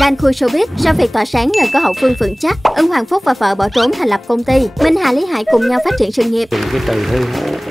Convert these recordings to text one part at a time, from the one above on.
Đan khui showbiz, sau việc tỏa sáng nhờ có hậu phương vững chắc. Ưng Hoàng Phúc và vợ bỏ trốn thành lập công ty. Minh Hà Lý Hải cùng nhau phát triển sự nghiệp. Dùng cái từ hơi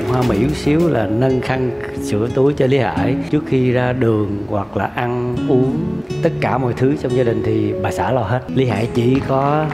hoa mỹ xíu là nâng khăn sửa túi cho Lý Hải trước khi ra đường hoặc là ăn uống tất cả mọi thứ trong gia đình thì bà xã lo hết. Lý Hải chỉ có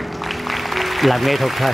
làm nghệ thuật thôi.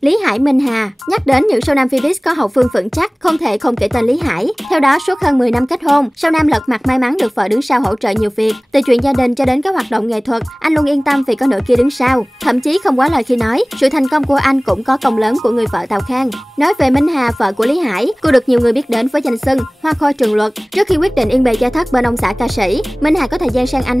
Lý Hải Minh Hà nhắc đến những sao nam Phoebus có hậu phương vững chắc, không thể không kể tên Lý Hải. Theo đó, suốt hơn 10 năm kết hôn, sau nam lật mặt may mắn được vợ đứng sau hỗ trợ nhiều việc, từ chuyện gia đình cho đến các hoạt động nghệ thuật, anh luôn yên tâm vì có nửa kia đứng sau. Thậm chí không quá lời khi nói, sự thành công của anh cũng có công lớn của người vợ Tào Khang. Nói về Minh Hà, vợ của Lý Hải, cô được nhiều người biết đến với danh xưng Hoa khôi trường luật. Trước khi quyết định yên bề gia thất bên ông xã ca sĩ, Minh Hà có thời gian sang Anh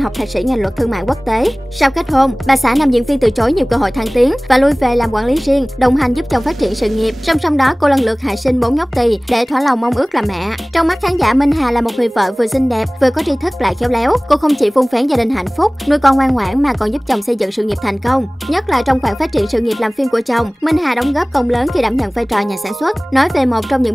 học thạc sĩ ngành luật thương mại quốc tế. Sau kết hôn, bà xã nam diễn viên từ chối nhiều cơ hội thăng tiến và lui về làm quản lý riêng, đồng đồng hành giúp chồng phát triển sự nghiệp. Song song đó, cô lần lượt hạ sinh bốn nhóc tỳ để thỏa lòng mong ước làm mẹ. Trong mắt khán giả, Minh Hà là một người vợ vừa xinh đẹp, vừa có tri thức lại khéo léo. Cô không chỉ phun vén gia đình hạnh phúc, nuôi con ngoan ngoãn mà còn giúp chồng xây dựng sự nghiệp thành công. Nhất là trong khoảng phát triển sự nghiệp làm phim của chồng, Minh Hà đóng góp công lớn khi đảm nhận vai trò nhà sản xuất. Nói về một trong những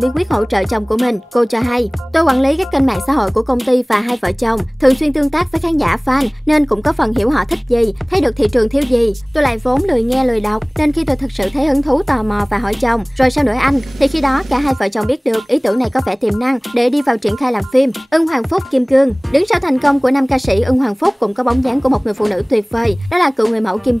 bí quyết hỗ trợ chồng của mình, cô cho hay: "Tôi quản lý các kênh mạng xã hội của công ty và hai vợ chồng, thường xuyên tương tác với khán giả fan nên cũng có phần hiểu họ thích gì, thấy được thị trường thiếu gì. Tôi lại vốn lười nghe lười đọc nên khi tôi thực sự thấy hứng thú tò mò và hỏi chồng. Rồi sao nữa anh, thì khi đó cả hai vợ chồng biết được ý tưởng này có vẻ tiềm năng để đi vào triển khai làm phim. Ưng hoàng phúc, kim cương. Đứng sau thành công của nam ca sĩ ưng hoàng phúc cũng có bóng dáng của một người phụ nữ tuyệt vời. Đó là cựu người mẫu kim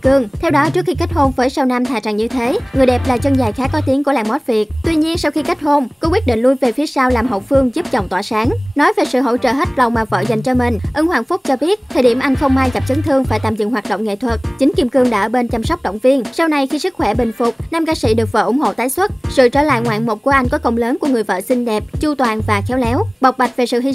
cương. Theo đó, trước khi kết hôn với sao nam thà rằng như thế, người đẹp là chân dài khá có tiếng của làng mót việt. Tuy nhiên, sau khi kết hôn, cô quyết định lui về phía sau làm hậu phương giúp chồng tỏa sáng. Nói về sự hỗ trợ hết lòng mà vợ dành cho mình, ưng hoàng phúc cho biết thời điểm anh không may gặp chấn thương phải tạm dừng hoạt động nghệ thuật. Chính kim cương đã ở bên chăm sóc động viên. Sau này, khi sức khỏe bình phục, nam ca sĩ được vợ ủng hộ tái xuất. Sự trở lại ngoạn mục của anh có công lớn của người vợ xinh đẹp, chu toàn và khéo léo. Bộc bạch về sự hy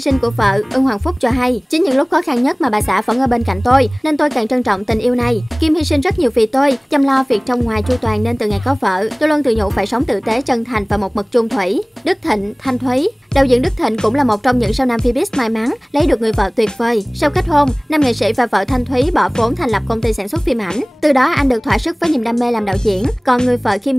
sinh của vợ, Ưng Hoàng Phúc cho hay, chính những lúc khó khăn nhất mà bà xã vẫn ở bên cạnh tôi, nên tôi càng trân trọng tình yêu này. Kim hy sinh rất nhiều vì tôi, chăm lo việc trong ngoài chu toàn nên từ ngày có vợ, tôi luôn tự nhủ phải sống tử tế, chân thành và một mực trung thủy. Đức Thịnh, Thanh Thúy, Đạo diễn Đức Thịnh cũng là một trong những sao nam Phoebus may mắn lấy được người vợ tuyệt vời. Sau kết hôn, nam nghệ sĩ và vợ Thanh Thúy bỏ vốn thành lập công ty sản xuất phim ảnh. Từ đó anh được thỏa sức với niềm đam mê làm đạo diễn, còn người vợ Kim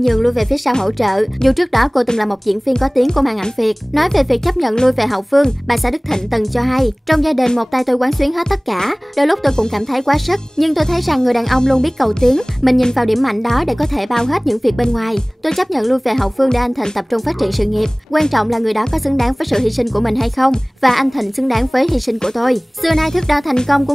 Nhường lui về phía sau hỗ trợ. Dù trước đó cô từng là một diễn viên có tiếng của màn ảnh Việt. Nói về việc chấp nhận lui về hậu phương, bà xã Đức Thịnh từng cho hay, trong gia đình một tay tôi quán xuyến hết tất cả. Đôi lúc tôi cũng cảm thấy quá sức, nhưng tôi thấy rằng người đàn ông luôn biết cầu tiến, mình nhìn vào điểm mạnh đó để có thể bao hết những việc bên ngoài. Tôi chấp nhận lui về hậu phương để anh Thịnh tập trung phát triển sự nghiệp. Quan trọng là người đó có xứng đáng với sự hy sinh của mình hay không và anh Thịnh xứng đáng với hy sinh của tôi. Xưa nay thước đo thành công của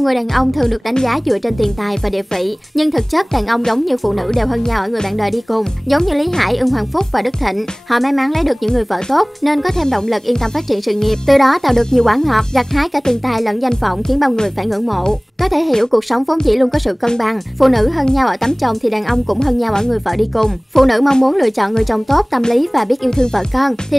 người đàn ông thường được đánh giá dựa trên tiền tài và địa vị, nhưng thực chất đàn ông giống như phụ nữ đều hơn nhau ở người bạn đời đi cùng. Giống như Lý Hải, Ưng Hoàng Phúc và Đức Thịnh, họ may mắn lấy được những người vợ tốt nên có thêm động lực yên tâm phát triển sự nghiệp, từ đó tạo được nhiều quả ngọt, gặt hái cả tiền tài lẫn danh vọng khiến bao người phải ngưỡng mộ. Có thể hiểu cuộc sống vốn dĩ luôn có sự cân bằng, phụ nữ hơn nhau ở tấm chồng thì đàn ông cũng hơn nhau ở người vợ đi cùng. Phụ nữ mong muốn lựa chọn người chồng tốt, tâm lý và biết yêu thương vợ con thì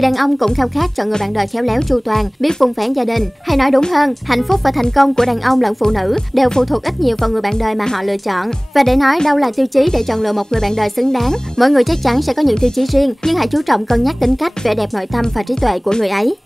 đàn ông cũng khao khát chọn người bạn đời khéo léo chu toàn, biết phung phén gia đình. Hay nói đúng hơn, hạnh phúc và thành công của đàn ông lẫn phụ nữ đều phụ thuộc ít nhiều vào người bạn đời mà họ lựa chọn. Và để nói đâu là tiêu chí để chọn lựa một người bạn đời xứng đáng, mỗi người chắc chắn sẽ có những tiêu chí riêng, nhưng hãy chú trọng cân nhắc tính cách, vẻ đẹp nội tâm và trí tuệ của người ấy.